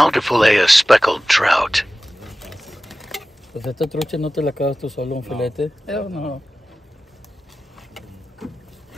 How to fillet a speckled trout. Pues esta trucha no te la acabas tú solo, un filete. Eh, no.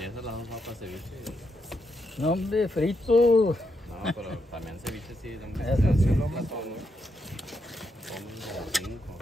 Y esa la vamos a para ceviche. No, hombre, frito. No, pero también ceviche sí. Eso sí, lo más como cinco.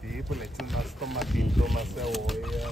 Sí, pues le echas más tomatito, más cebolla.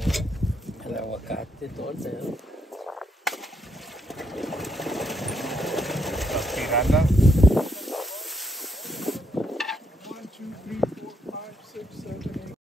El aguacate, todo el pedo. Las piranas six, seven,